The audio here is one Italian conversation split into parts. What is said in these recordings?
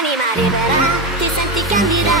l'anima libera, ti senti candida,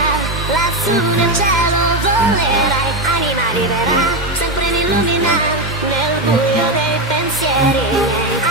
lassù nel cielo volerai, anima libera, sempre illumina nel buio dei pensieri,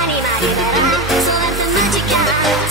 anima libera, solente magica,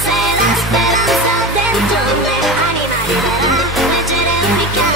sei la speranza dentro me, anima libera, leggera unica,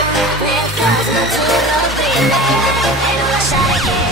nel cosmo azzurro brilla, e non lasciare che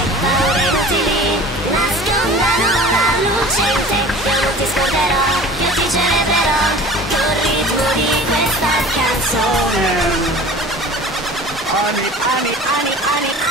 honey, honey, honey, honey.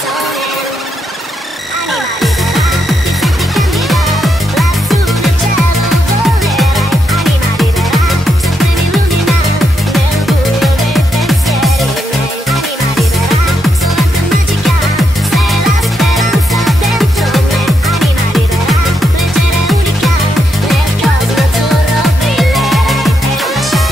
sorry.